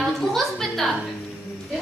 а от кого спитати? Е, е,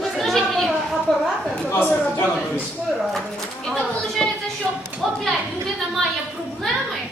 і так виходить, що опять людина має проблеми,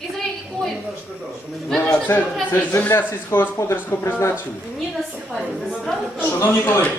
і за якої ну, це, земля сільськогосподарського призначення. Не насипає. Справа в тому, Шановні колеги,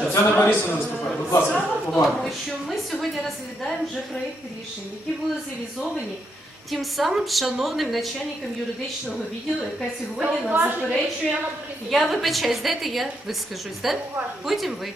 Тетяна Борисовна. Будь ласка, справа в тому, що ми сьогодні розглядаємо вже проєкт рішень, які були завізовані тим самим шановним начальником юридичного відділу, яка сьогодні нам заперечує. Я вибачаюсь, дайте я вискажусь, да? потім ви.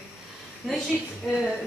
Значить, е,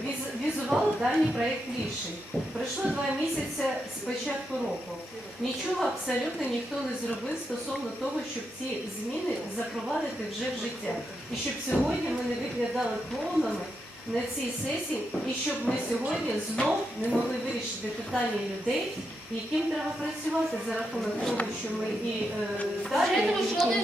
візували даний проєкт рішень. Пройшло два місяці з початку року. Нічого абсолютно ніхто не зробив стосовно того, щоб ці зміни запровадити вже в життя. І щоб сьогодні ми не виглядали клоунами на цій сесії, і щоб ми сьогодні знов не могли вирішити питання людей, яким треба працювати за рахунок того, що ми і е, далі що один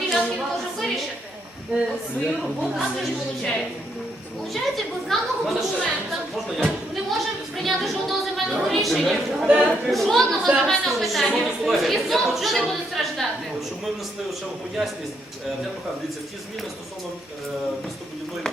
ділянки не можемо вирішити. е, свою роботу. Ж виходить. Получається, без даного документа не можемо прийняти жодного земельного рішення. Жодного земельного питання. І знову люди будуть страждати. Щоб ми внесли ще в поясність, е, Тетяна Михайловна, дивіться, ті зміни стосовно е, містобудівної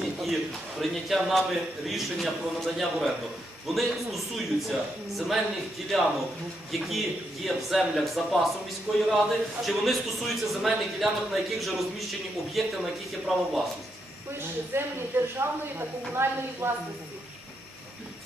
документації і прийняття нами рішення про надання в оренду, вони стосуються земельних ділянок, які є в землях запасу міської ради, чи вони стосуються земельних ділянок, на яких вже розміщені об'єкти, на яких є право власності. пише землі державної та комунальної власності.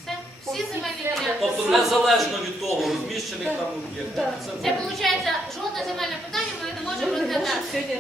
Все. Всі земельні ділянки. Тобто незалежно від того, розміщених там об'єктів. Це Це виходить, жодне земельне питання ми не можемо розглядати. Сьогодні.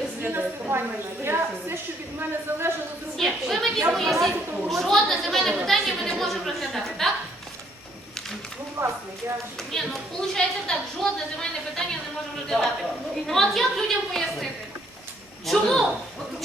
Степанівна, я все, що від мене залежало зробити. Ні, ви мені поясніть, жодне земельне питання ми не можемо розглядати, так? Ну, власне, я Ні, ну виходить так, жодне земельне питання не можемо розглядати. Ну от як людям пояснити? Чому?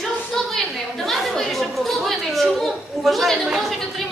Чому хто винний? Давайте вирішимо, хто винний, чому люди не можуть отримати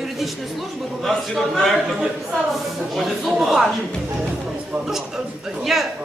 голова э, юридичной службы говорит, что она подписала зауважение. Ну что, я,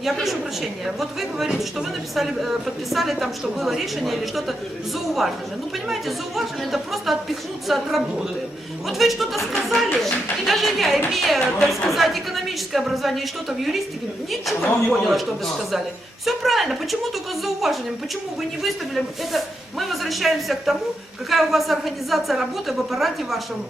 я прошу прощения. Вот вы говорите, что вы написали, э, подписали там, что было решение или что-то зауважение. Ну, понимаете, зауважение это просто отпихнуться от работы. Вот вы что-то сказали, и даже я, имея, так сказать, экономическое образование и что-то в юристике, ничего не поняла, что вы сказали. Все правильно, почему только с зауважением, почему вы не выставили, это мы возвращаемся к тому, какая у вас организация работы в аппарате вашем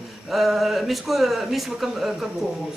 э, міської, міськвиконкому.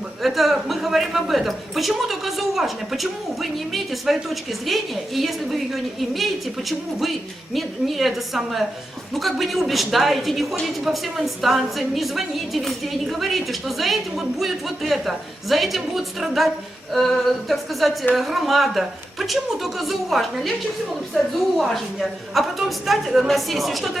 Это мы говорим об этом. Почему только зауважение? Почему вы не имеете своей точки зрения, и если вы ее не имеете, почему вы не, не это самое, ну как бы не убеждаете, не ходите по всем инстанциям, не звоните везде, и не говорите, что за этим вот будет вот это, за этим будет страдать, э, так сказать, э, громада. Почему только зауважение? Легче всего написать зауважение, а потом встать э, на сессии, что-то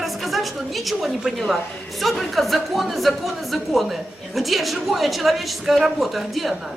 рассказать, что ничего не поняла. Все только законы, законы, законы. Где живая человеческая работа? Где она?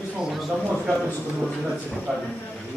Письмово надамо в п'ятницю, коли розглядати ці питання.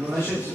Значить,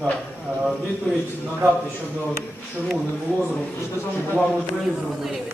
да, е, відповідь надати щодо чому не було зроблено, чи була можливість зробити.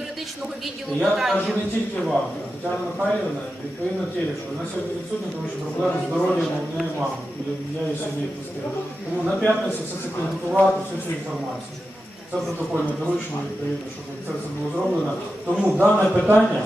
Юридичного відділу Я питання. кажу не тільки вам, Тетяна Михайлівна, відповідно тілі, що вона сьогодні відсутня, тому що проблеми з здоров'ям у неї і Я її сьогодні відпустив. Тому на п'ятницю все це підготувати, всю цю інформацію. Це протокольно доручено, відповідно, щоб це все було зроблено. Тому дане питання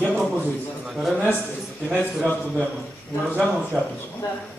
є пропозиція перенести кінець порядку денного. Ми розглянемо в п'ятницю.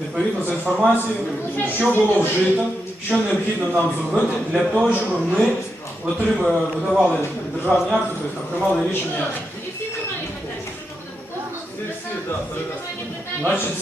Відповідно за інформацією, що було вжито, що необхідно нам зробити для того, щоб ми отримали, видавали державні акти, тобто приймали рішення. Значить,